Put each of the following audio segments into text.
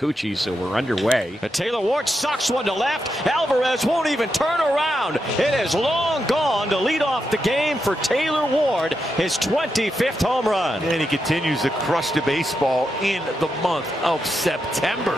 Kikuchi, so we're underway. Taylor Ward sucks one to left. Alvarez won't even turn around. It is long gone to lead off the game for Taylor Ward, his 25th home run. And he continues to crush the baseball in the month of September.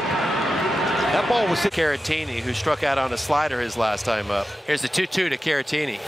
That ball was hit. Caratini, who struck out on a slider his last time up. Here's the 2-2 to Caratini.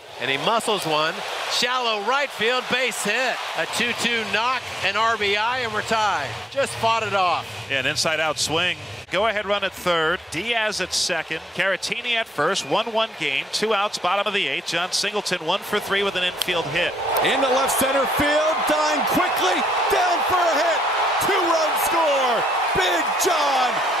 And he muscles one. Shallow right field base hit. A 2-2 knock, an RBI, and we're tied. Just fought it off. Yeah, an inside out swing. Go ahead run at third. Diaz at second. Caratini at first. 1-1 game. Two outs, bottom of the eighth. Jon Singleton one for three with an infield hit. In the left center field. Dying quickly. Down for a hit. Two-run score. Big Jon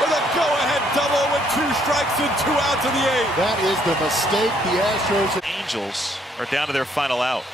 with a go-ahead double with two strikes and two outs in the eighth. That is the mistake the Astros. And Angels are down to their final out.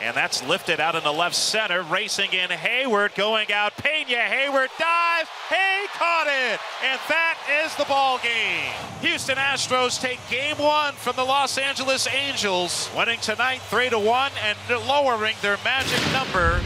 And that's lifted out in the left center. Racing in Heyward, going out. Pena Heyward dives. He caught it. And that is the ball game. Houston Astros take game one from the Los Angeles Angels, winning tonight 3 to 1 and lowering their magic number.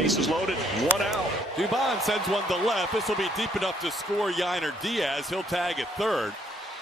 Bases loaded, one out. Dubon sends one to left. This will be deep enough to score Yainer Diaz. He'll tag at third.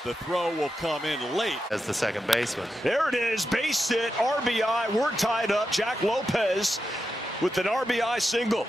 The throw will come in late. As the second baseman. There it is, base hit, RBI. We're tied up. Jack Lopez with an RBI single.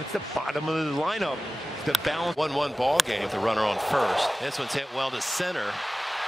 It's the bottom of the lineup. The balance. 1-1 ball game with the runner on first. This one's hit well to center.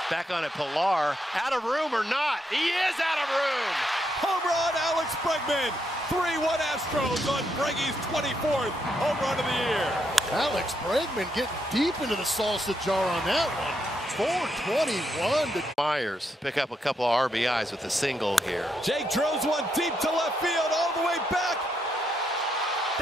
Back on it, Pillar. Out of room or not? He is out of room. Home run, Alex Bregman. 3-1 Astros on Breggy's 24th home run of the year. Alex Bregman getting deep into the salsa jar on that one. 421 to Meyers pick up a couple of RBIs with a single here. Jake drills one deep to left field, all the way back.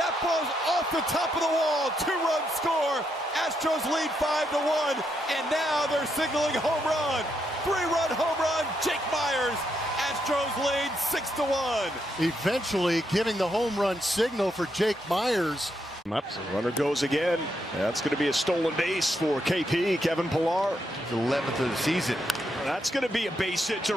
That ball's off the top of the wall. Two-run score. Astros lead five to one, and now they're signaling home run. Three-run home run. Jake Meyers. Astros lead six to one. Eventually giving the home run signal for Jake Meyers. Up. So runner goes again. That's going to be a stolen base for KP, Kevin Pillar. 11th of the season. That's going to be a base hit to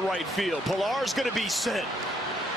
right field. Pillar's going to be sent.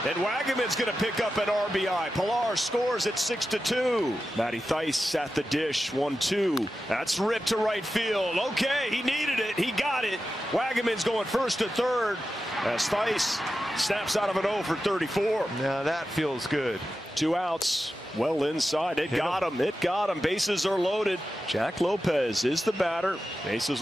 And Wagaman's going to pick up an RBI. Pillar scores at 6 to 2. Matty Thaiss at the dish, 1 2. That's ripped to right field. Okay, he needed it. He got it. Wagaman's going first to third as snaps out of an 0 for 34. Now that feels good. Two outs. Well inside. It got him. It got him. Bases are loaded. Jack Lopez is the batter. Bases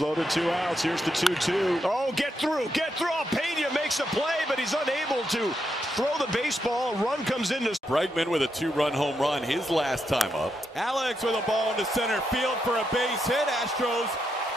loaded. Two outs. Here's the 2-2. Oh, get through. Get through. Pena makes a play, but he's unable to throw the baseball. Run comes into Bregman with a two-run home run his last time up. Alex with a ball into center field for a base hit. Astros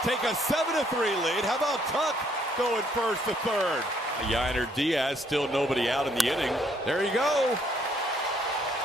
take a 7-3 lead. How about Tuck going first to third? Yainer Diaz, still nobody out in the inning. There you go.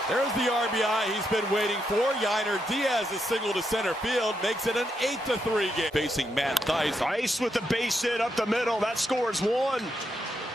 There's the RBI he's been waiting for. Yainer Diaz is single to center field, makes it an 8 to 3 game. Facing Matt Thaiss. Ice with the base hit up the middle. That scores one.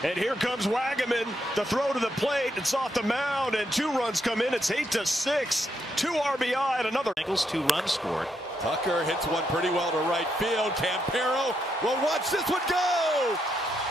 And here comes Wagaman. The throw to the plate. It's off the mound, and two runs come in. It's 8 to 6. Two RBI and another. Bengals two runs scored. Tucker hits one pretty well to right field. Campero will watch this one go.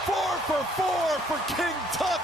Four for four for King Tuck.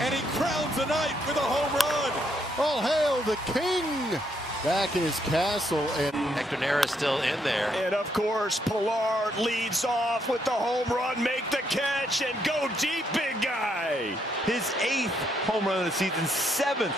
And he crowns the night with a home run. All hail the king back in his castle and Hector Neris still in there. And of course, Pillar leads off with the home run, make the catch, and go deep, big guy. His eighth home run of the season, seventh.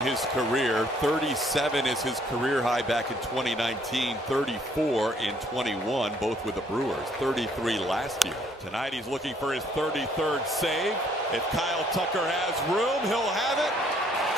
His career, 37 is his career high back in 2019, 34 in 21, both with the Brewers, 33 last year. Tonight he's looking for his 33rd save. If Kyle Tucker has room, he'll have it.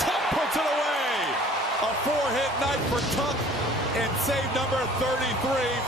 Tuck puts it away. A four-hit night for Tuck and save number 33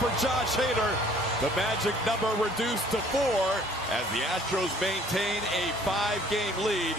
for Josh Hader. The magic number reduced to four as the Astros maintain a five-game lead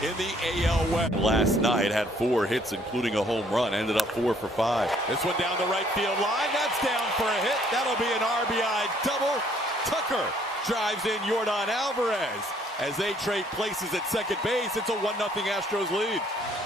in the AL West. Last night had four hits, including a home run. Ended up four for five. This one down the right field line. That's down for a hit. That'll be an RBI double. Tucker drives in Yordan Alvarez. As they trade places at second base, it's a 1-0 Astros lead.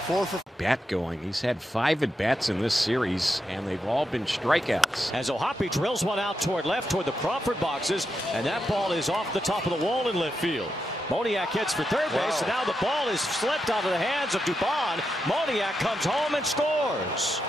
four for Bat going. He's had five at bats in this series, and they've all been strikeouts. As O'Hoppe drills one out toward left toward the Crawford boxes, and that ball is off the top of the wall in left field. Moniak hits for third base, and now the ball is slipped out of the hands of Dubon. Moniak comes home and scores.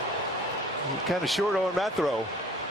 Kind of short on that throw.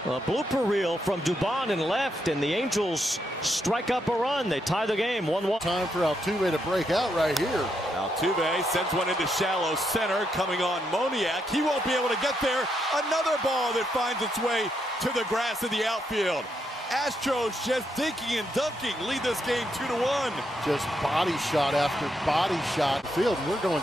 A blooper reel from Dubon and left, and the Angels strike up a run. They tie the game 1-1. Time for Altuve to break out right here. Altuve sends one into shallow center, coming on Moniak. He won't be able to get there. Another ball that finds its way to the grass of the outfield. Astros just dinking and dunking, lead this game two to one. Just body shot after body shot field. We're going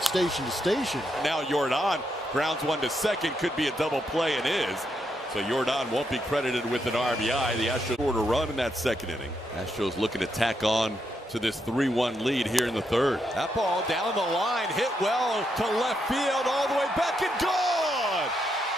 station to station. Now Yordan grounds one to second, could be a double play and is. So Yordan won't be credited with an RBI. The Astros scored a run in that second inning. Astros looking to tack on to this 3-1 lead here in the third. That ball down the line, hit well to left field, all the way back and gone.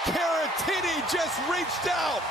Caratini just reached out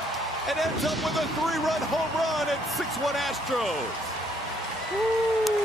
and ends up with a three-run home run at 6-1 Astros. Woo.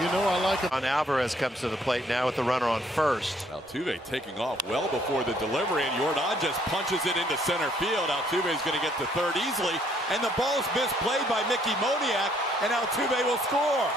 You know I like it. On Alvarez comes to the plate now with the runner on first. Altuve taking off well before the delivery, and Yordan just punches it into center field. Altuve is going to get to third easily, and the ball ball's misplayed by Mickey Moniak, and Altuve will score.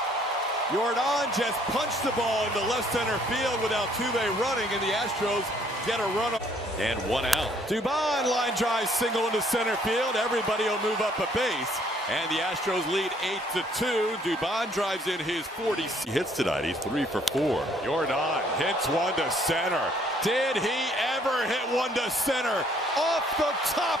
Yordan just punched the ball into left center field with Altuve running, and the Astros get a run. And one out. Dubon line drive single into center field. Everybody will move up a base. And the Astros lead 8 to 2. Dubon drives in his 40 hits tonight. He's 3 for 4. Yordan hits one to center. Did he ever hit one to center? Off the top.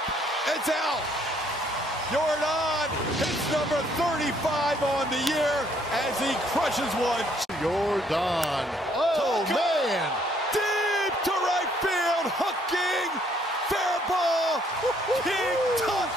It's out. Yordan hits number 35 on the year as he crushes one. Yordan. Oh, oh Tuck man. Deep to right field. Hooking. Fair ball. King Tuck.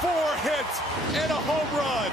Four hits and a home run.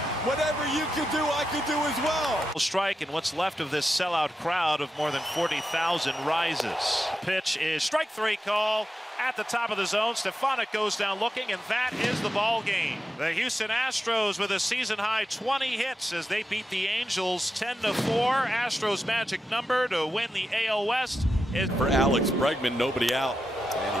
Whatever you can do, I can do as well. Strike and what's left of this sellout crowd of more than 40,000 rises. Pitch is strike three call at the top of the zone. Stefanic goes down looking, and that is the ball game. The Houston Astros with a season high 20 hits as they beat the Angels 10 to 4. Astros magic number to win the AL West is For Alex Bregman, nobody out. And he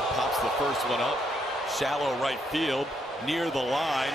pops the first one up. Shallow right field, near the line.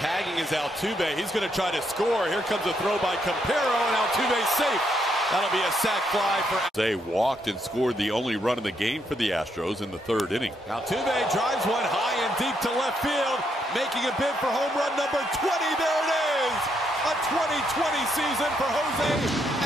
Tagging is Altuve. He's going to try to score. Here comes a throw by Campero, and Altuve's safe. That'll be a sac fly for. They walked and scored the only run of the game for the Astros in the third inning. Altuve drives one high and deep to left field, making a bid for home run number 20. There it is. A 2020 season for Jose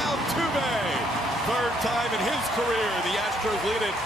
Altuve. Third time in his career, the Astros lead it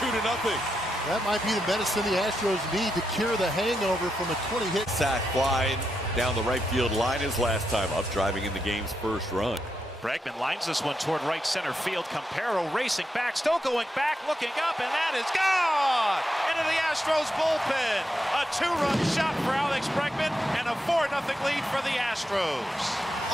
two to nothing. That might be the medicine the Astros need to cure the hangover from a 20 hit. Sack flying down the right field line his last time up, driving in the game's first run. Bregman lines this one toward right center field. Campero racing back, still going back, looking up, and that is gone into the Astros bullpen. A two-run shot for Alex Bregman and a 4-0 lead for the Astros.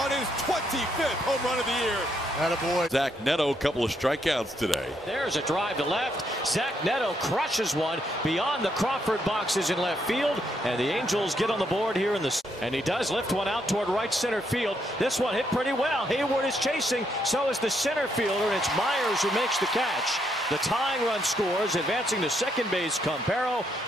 On his 25th home run of the year. Attaboy. Zach Neto, a couple of strikeouts today. There's a drive to left. Zach Neto crushes one beyond the Crawford boxes in left field, and the Angels get on the board here in the. And he does lift one out toward right center field. This one hit pretty well. Heyward is chasing. So is the center fielder. And it's Meyers who makes the catch. The tying run scores, advancing to second base. Campero.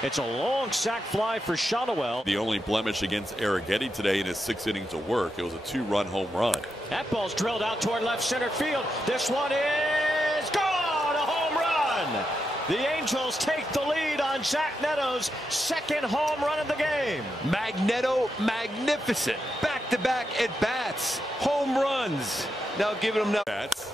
It's a long sac fly for Shotwell. The only blemish against Arrighetti today in his six innings of work. It was a two-run home run. That ball's drilled out toward left center field. This one is gone. A home run. The Angels take the lead on Zach Neto's second home run of the game. Magneto magnificent. Back-to-back at bats. Home runs. Now giving him Bats.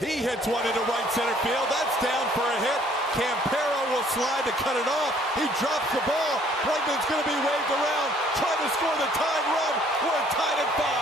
He hits one into right center field. That's down for a hit. Campero will slide to cut it off. He drops the ball. Bregman's going to be waved around. Trying to score the tying run. We're tied at five.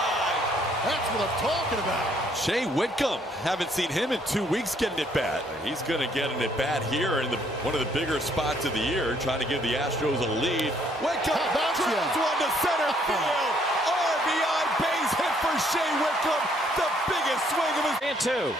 That's what I'm talking about. Shea Whitcomb. Haven't seen him in two weeks getting at bat. He's going to get an at bat here in the, one of the bigger spots of the year, trying to give the Astros a lead. Whitcomb How about drives ya? one to center field. RBI base hit for Shea Whitcomb. The biggest swing of his. And two.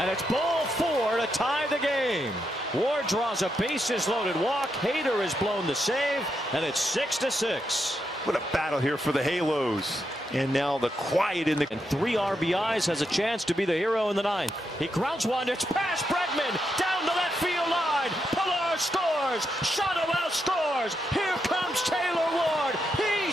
And it's ball four to tie the game. Ward draws a bases loaded walk. Hader has blown the save, and it's six to six. What a battle here for the Halos. And now the quiet in the. And three RBIs has a chance to be the hero in the ninth. He grounds one. It's past Bregman down the left field line. Pillar scores. Shotwell scores. Here comes Taylor Ward. He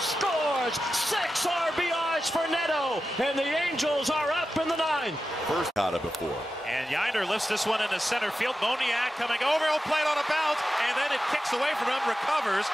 scores. Six RBIs for Neto. And the Angels are up in the ninth. First Moncada before. And Yainer lifts this one into center field. Moniak coming over. He'll play it on a bounce. And then it kicks away from him. Recovers.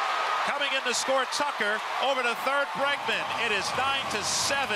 Coming in to score Tucker. Over to third Bregman. It is 9 to 7.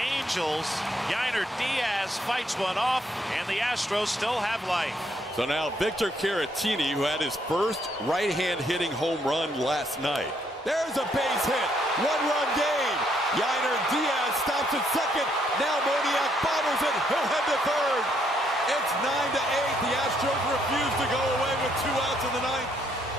Angels. Yainer Diaz fights one off. And the Astros still have life. So now Victor Caratini, who had his first right-hand hitting home run last night. There's a base hit. One-run game. Yainer Diaz stops at second. Now Moniak bobbles it. He'll head to third. It's 9 to 8. The Astros refuse to go away with two outs in the ninth.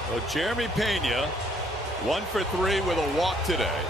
So Jeremy Pena, one for three with a walk today.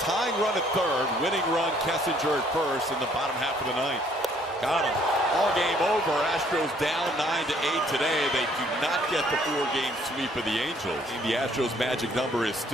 Tying run at third, winning run Kessinger at first in the bottom half of the ninth. Got him. All game over. Astros down 9 to 8 today. They do not get the four game sweep of the Angels. The Astros magic number is still